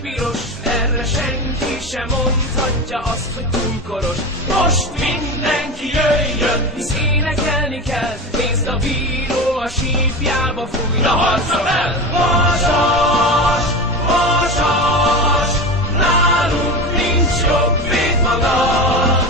piros, erre senki sem mondhatja azt, hogy túl koros. Most mindenki jöjjön, hisz énekelni kell, nézd a bíró a sípjába fúj, na harca fel! Vasas, vasas, nálunk nincs jobb, véd magad.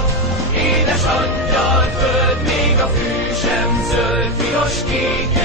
Édes angyal, föld, még a fű sem zöld, piros, kéken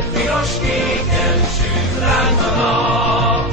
zöld, piros, kéken sül ránk a nap.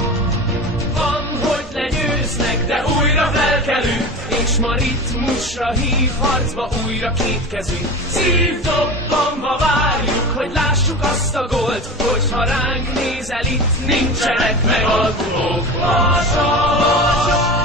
Van, hogy legyőznek, de újra felkelünk, és ma ritmusra hív harcba újra kétkezünk. Szívdobbanva várjuk, hogy lássuk azt a gólt, hogyha ránk nézel itt, nincsenek megalkulók. Vasas, vasas,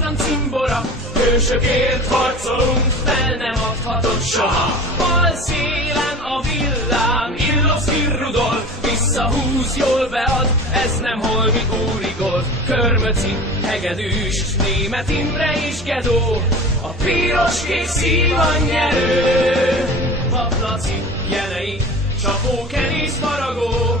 bátran cimbora, Hősökért harcolunk, fel nem adhatod soha. Bal szélen a villám, Illovszki Rudolf, visszahúz, jól bead, ez nem holmi úrigol. Körmöci, hegedűs, német Imre és Gedó, a piros kék szívan nyerő. Paplaci, jelei, csapó, kerész, faragó,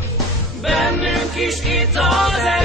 bennünk is itt az erő.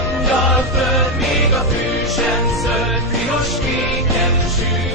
Angyal, föld, még a fű sem zöld, piros kéken sül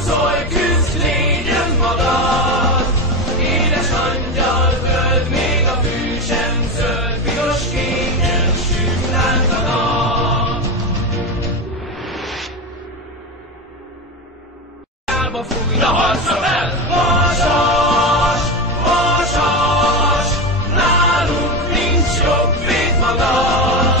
Hiába fúj, na harca fel! Vasas, vasas, nálunk nincs jobb, védd magad.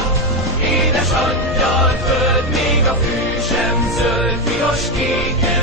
Édes angyal, föld, még a fű sem zöld, piros kék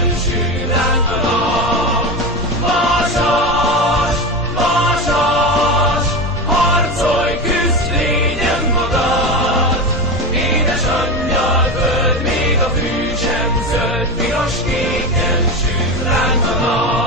Oh.